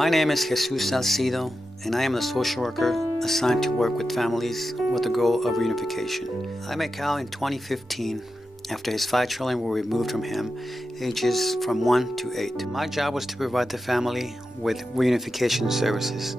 My name is Jesus Salcido, and I am a social worker assigned to work with families with the goal of reunification. I met Cal in 2015 after his five children were removed from him, ages from 1 to 8. My job was to provide the family with reunification services,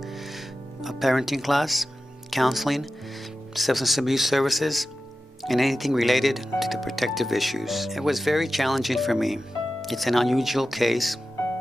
a parenting class, counseling, substance abuse services, and anything related to the protective issues. It was very challenging for me. It's an unusual case,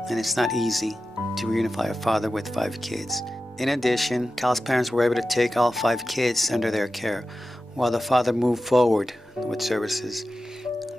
and it's not easy to reunify a father with five kids. In addition, Cal's parents were able to take all five kids under their care while the father moved forward with services.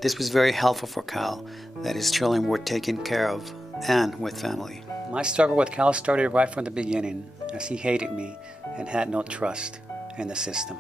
This was very helpful for Cal that his children were taken care of and with family. My struggle with Cal started right from the beginning as he hated me and had no trust in the system.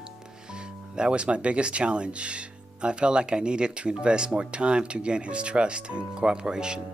That was my biggest challenge. I felt like I needed to invest more time to gain his trust and cooperation.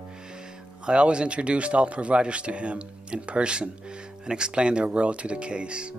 I always introduced all providers to him in person and explained their role to the case.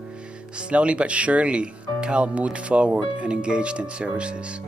Slowly but surely, Cal moved forward and engaged in services.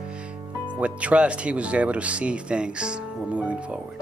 With trust, he was able to see things were moving forward.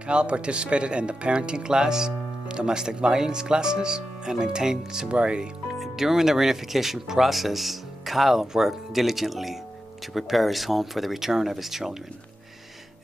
Cal participated in the parenting class, domestic violence classes, and maintained sobriety. During the reunification process, Kile worked diligently to prepare his home for the return of his children.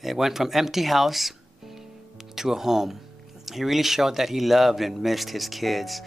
It went from empty house to a home. He really showed that he loved and missed his kids.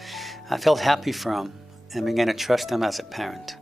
I felt happy for him and began to trust him as a parent.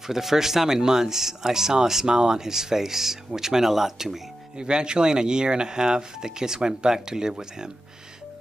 For the first time in months, I saw a smile on his face, which meant a lot to me. Eventually, in a year and a half, the kids went back to live with him.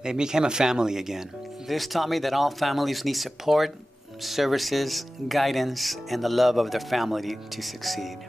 They became a family again. This taught me that all families need support, services, guidance, and the love of their family to succeed.